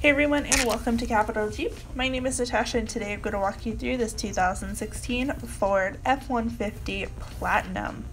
Hey everyone and welcome to Capital Jeep. My name is Natasha and today I'm going to walk you through this 2016 Ford F-150 Platinum.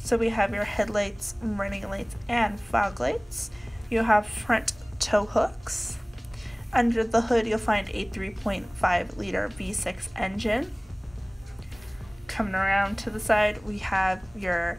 So we have your headlights, running lights, and fog lights. You have front tow hooks. Under the hood you'll find a 3.5 liter V6 engine. Coming around to the side we have your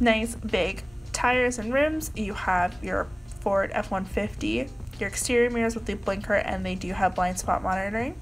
nice big tires and rims. You have your Ford F-150 your exterior mirrors with the blinker and they do have blind spot monitoring.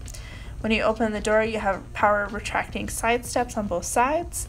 When you open the door, you have power retracting side steps on both sides.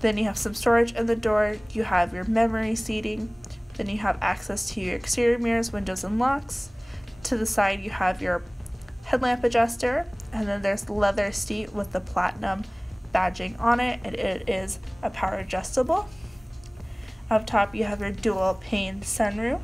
Then you have some storage in the door. You have your memory seating. Then you have access to your exterior mirrors, windows, and locks. To the side, you have your headlamp adjuster, and then there's leather seat with the platinum badging on it, and it is a power adjustable. Up top, you have your dual pane sunroof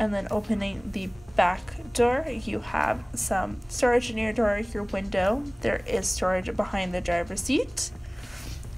and then opening the back door you have some storage in your door your window. There is storage behind the driver's seat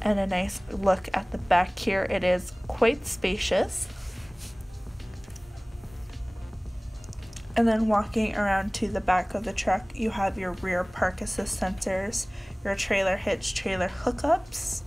and a nice look at the back here. It is quite spacious. And then walking around to the back of the truck you have your rear park assist sensors your trailer hitch trailer hookups.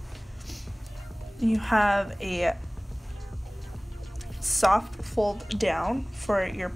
You have a soft fold down for your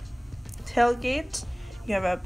tailgate. You have a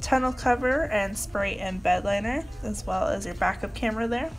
tunnel cover and spray and bed liner as well as your backup camera there.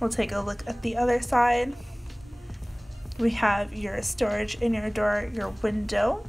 We'll take a look at the other side. We have your storage in your door, your window.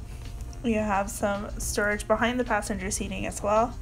You have some storage behind the passenger seating as well.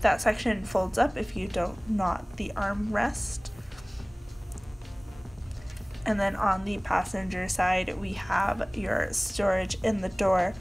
That section folds up if you don't knot the armrest. And then on the passenger side, we have your storage in the door.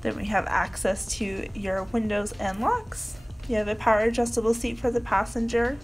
Then we have access to your windows and locks. You have a power adjustable seat for the passenger.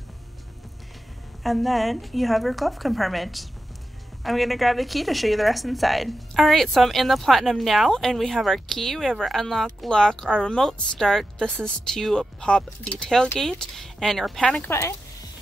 And then you have your glove compartment. I'm to grab the key to show you the rest inside. Alright, so I'm in the Platinum now, and we have our key, we have our unlock, lock, our remote start. This is to pop the tailgate and your panic button.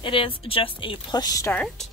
It is just a push start.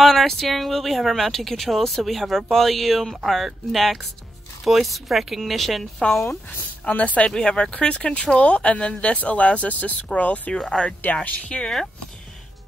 On our steering wheel, we have our mounting controls. So we have our volume, our next voice recognition phone. On this side, we have our cruise control, and then this allows us to scroll through our dash here.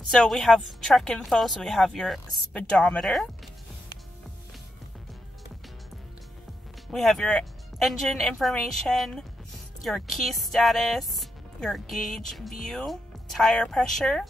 So we have truck info, so we have your speedometer. We have your engine information, your key status, your gauge view, tire pressure,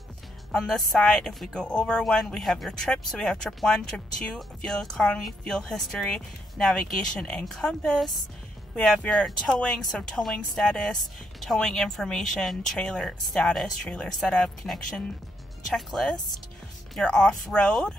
on this side, if we go over one, we have your trip. So we have trip one, trip two, fuel economy, fuel history, navigation, and compass. We have your towing, so towing status, towing information, trailer status, trailer setup, connection checklist, your off-road,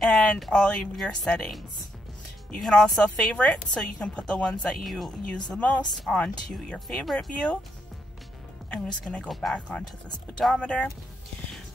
and all of your settings. You can also favorite, so you can put the ones that you use the most onto your favorite view. I'm just going to go back onto the speedometer.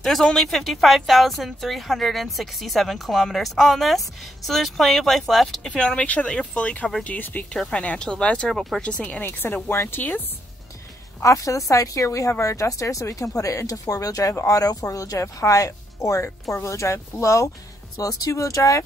There's only 55,367 kilometers on this, so there's plenty of life left. If you want to make sure that you're fully covered, do you speak to a financial advisor about purchasing any extended warranties? Off to the side here, we have our adjuster, so we can put it into four-wheel drive auto, four-wheel drive high, or four-wheel drive low, as well as two-wheel drive.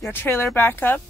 Your trailer backup.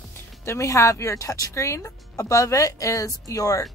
Then we have your touchscreen. Above it is your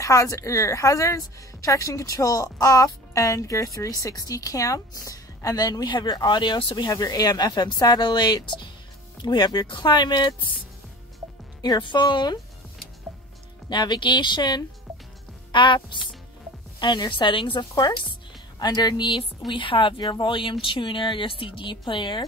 hazard, your er, hazards, traction control off, and your 360 cam. And then we have your audio, so we have your AM FM satellite, we have your climates, your phone, navigation, apps, and your settings, of course. Underneath, we have your volume tuner, your CD player,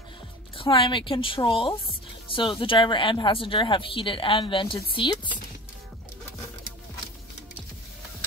climate controls. So the driver and passenger have heated and vented seats.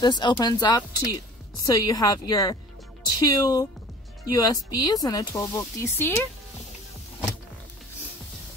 This opens up to so you have your two USBs and a 12 volt DC.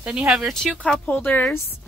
Then you have your two cup holders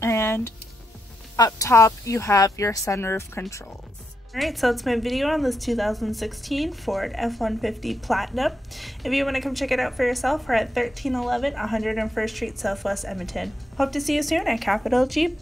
and up top you have your sunroof controls. Alright, so that's my video on this 2016 Ford F-150 Platinum. If you want to come check it out for yourself, we're at 1311 101st Street Southwest Edmonton. Hope to see you soon at Capital Jeep.